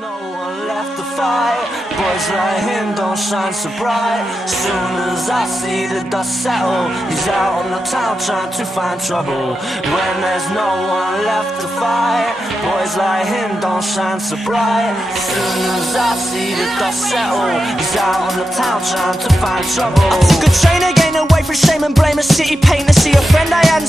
no one left to fight. Boys like him don't shine so bright. Soon as I see the dust settle, he's out on the town trying to find trouble. When there's no one left to fight, boys like him don't shine so bright. Soon as I see the dust settle, he's out on the town trying to find trouble. I took a train again away from shame and blame. A city pain to see a friend I hadn't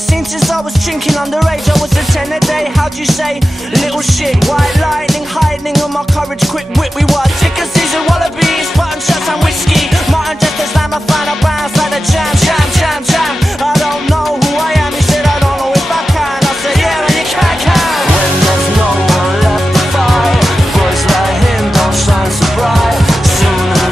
seen since I was drinking underage. I was a 10 a day, how'd you say? Little shit, white lightning, hiding on my courage, quick wit. We were ticker season wallabies, button shots and whiskey.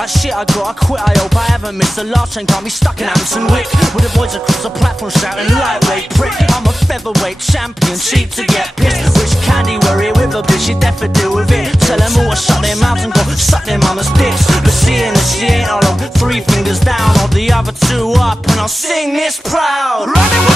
I like shit. I gotta quit. I hope I haven't missed the last train. Got me stuck in Hampton Wick with the boys across the platform shouting lightweight prick. I'm a featherweight champion, cheap to get pissed. Wish candy were here with a bitch, you deaf deal with it. Tell them all to shut their mouths and go suck their mama's dicks. But seeing that she ain't on three fingers down, or the other two up, and I'll sing this proud. Running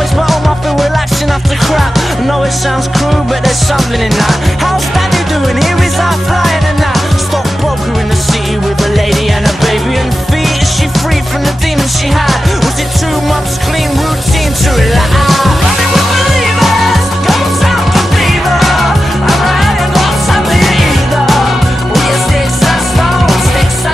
place my home I feel relaxing after crap. I know it sounds cruel, but there's something in that. How's daddy doing? Here is our flying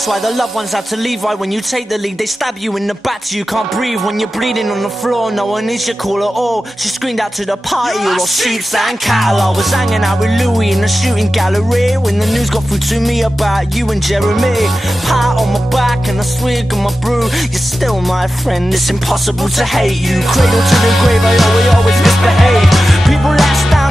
that's why the loved ones had to leave. Right when you take the lead, they stab you in the back till you can't breathe. When you're bleeding on the floor, no one is your call at all. She screamed out to the party, all sheets and cattle. I was hanging out with Louis in the shooting gallery when the news got through to me about you and Jeremy. Pat on my back and a swig of my brew. You're still my friend, it's impossible to hate you. Cradle to the grave, I